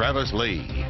Travis Lee.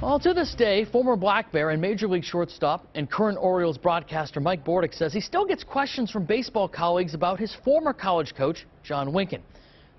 Well, to this day, former Black Bear and Major League shortstop and current Orioles broadcaster Mike Bordick says he still gets questions from baseball colleagues about his former college coach, John Winkin.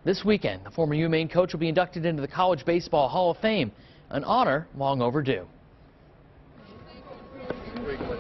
This weekend, the former UMaine coach will be inducted into the College Baseball Hall of Fame, an honor long overdue.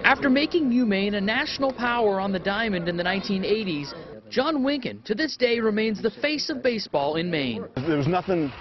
After making UMaine a national power on the diamond in the 1980s, John Winkin to this day remains the face of baseball in Maine. There was nothing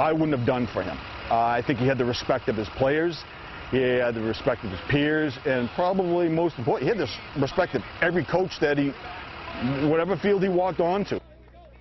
I wouldn't have done for him. Uh, I think he had the respect of his players, he had the respect of his peers, and probably most important, he had the respect of every coach that he, whatever field he walked onto.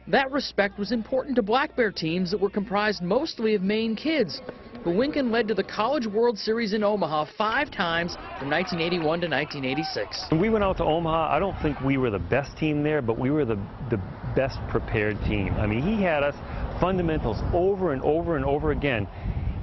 That respect was important to Black Bear teams that were comprised mostly of Maine kids, But Winkin led to the College World Series in Omaha five times from 1981 to 1986. When we went out to Omaha, I don't think we were the best team there, but we were the, the best prepared team. I mean, he had us fundamentals over and over and over again.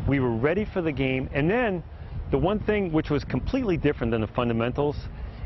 We were ready for the game. And then the one thing which was completely different than the fundamentals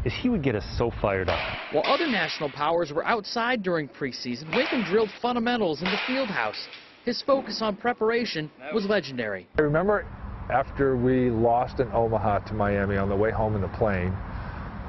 is he would get us so fired up. While other national powers were outside during preseason, Winkin drilled fundamentals in the field house. His focus on preparation was legendary. I remember after we lost in Omaha to Miami on the way home in the plane,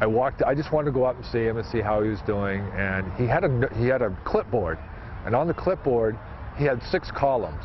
I walked, I just wanted to go up and see him and see how he was doing, and he had a, he had a clipboard, and on the clipboard, he had six columns.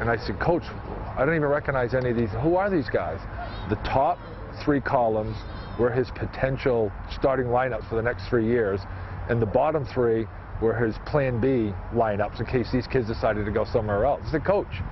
And I said, Coach, I don't even recognize any of these. Who are these guys? The top three columns were his potential starting lineups for the next three years, and the bottom three were his plan B lineups in case these kids decided to go somewhere else. I said, Coach,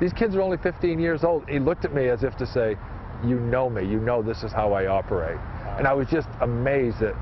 these kids are only 15 years old. He looked at me as if to say, you know me, you know this is how I operate. And I was just amazed that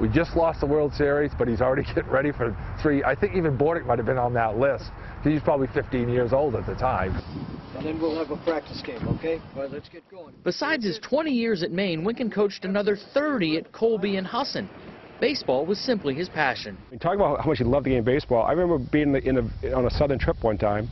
we just lost the World Series, but he's already getting ready for three. I think even Bordick might have been on that list. He's probably 15 years old at the time. And then we'll have a practice game, okay? All right, let's get going. Besides his 20 years at Maine, Winkin coached another 30 at Colby and Husson. Baseball was simply his passion. We talk about how much he loved the game of baseball. I remember being in a, on a southern trip one time,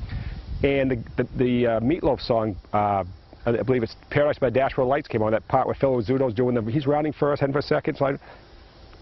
and the, the, the uh, Meatloaf song, uh, I believe it's Paradise by Dashboard Lights came on, that part where Phil Rizzuto's doing the, he's rounding first, heading for second. So I,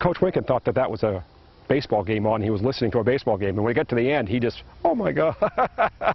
Coach Winkin thought that that was a baseball game on. He was listening to a baseball game, and when we got to the end, he just, oh my God.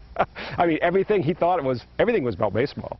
I mean, everything he thought it was, everything was about baseball.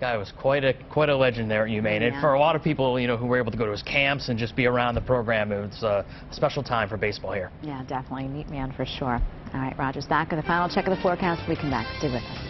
Guy was quite a quite a legend there at UMaine, and for a lot of people, you know, who were able to go to his camps and just be around the program, it was uh, a special time for baseball here. Yeah, definitely, neat man for sure. All right, Rogers back with a final check of the forecast. We come back. Stay with us.